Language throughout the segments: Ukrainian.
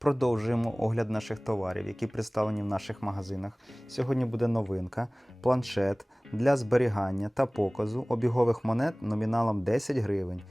Продовжуємо огляд наших товарів, які представлені в наших магазинах. Сьогодні буде новинка, планшет для зберігання та показу обігових монет номіналом 10 гривень.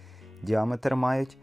Діаметр мають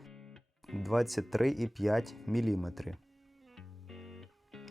23,5 мм.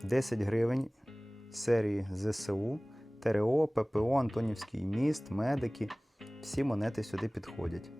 10 гривень серії ЗСУ, ТРО, ППО, Антонівський міст, медики. Всі монети сюди підходять.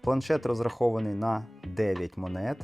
Планшет розрахований на 9 монет.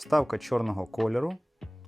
Вставка чорного кольору.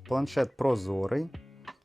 Планшет прозорий.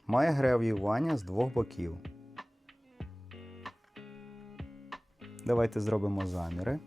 Має гравіювання з двох боків. Давайте зробимо заміри.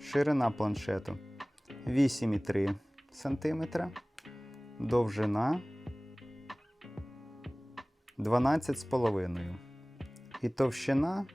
Ширина планшету 8,3 см. Довжина 12,5 І товщина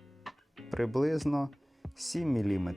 приблизно 7 мм.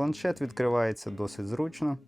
Планшет відкривається досить зручно.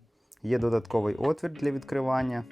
Є додатковий отвір для відкривання,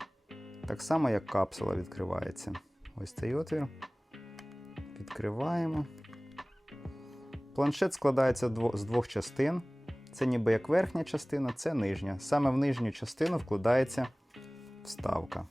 так само як капсула відкривається. Ось цей отвір. Відкриваємо. Планшет складається з двох частин. Це ніби як верхня частина, це нижня. Саме в нижню частину вкладається вставка.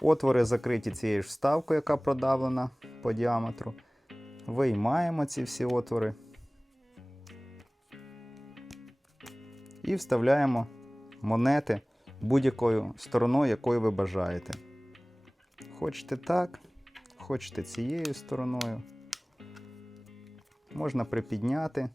Отвори закриті цією ж вставкою, яка продавлена по діаметру. Виймаємо ці всі отвори. І вставляємо монети будь-якою стороною, якою ви бажаєте. Хочете так, хочете цією стороною. Можна припідняти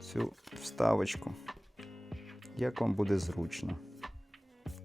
цю вставочку, як вам буде зручно.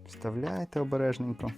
Вставляєте обережненько.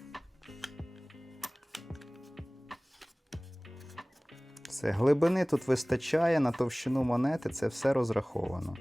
Все, глибини тут вистачає на товщину монети, це все розраховано.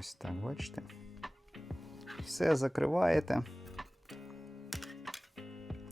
Ось так, бачите. Все закриваєте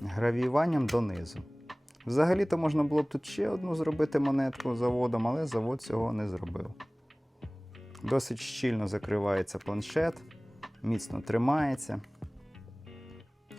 гравіюванням донизу. Взагалі-то можна було б тут ще одну зробити монетку заводом, але завод цього не зробив. Досить щільно закривається планшет, міцно тримається.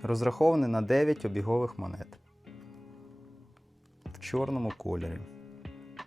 Розрахований на 9 обігових монет в чорному кольорі.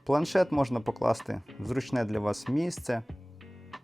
Планшет можна покласти в зручне для вас місце,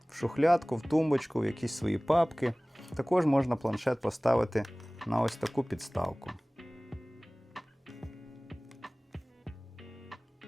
в шухлядку, в тумбочку, в якісь свої папки. Також можна планшет поставити на ось таку підставку.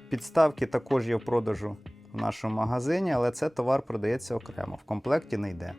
Підставки також є в продажу в нашому магазині, але це товар продається окремо, в комплекті не йде.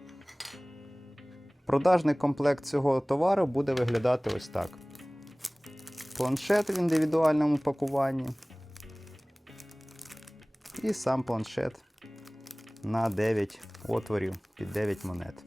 Продажний комплект цього товару буде виглядати ось так. Планшет в індивідуальному пакуванні. І сам планшет на 9 отворів під 9 монет.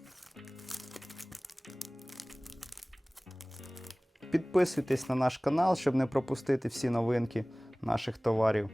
Підписуйтесь на наш канал, щоб не пропустити всі новинки наших товарів.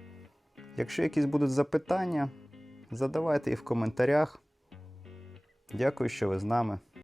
Якщо якісь будуть запитання, задавайте їх в коментарях. Дякую, що ви з нами.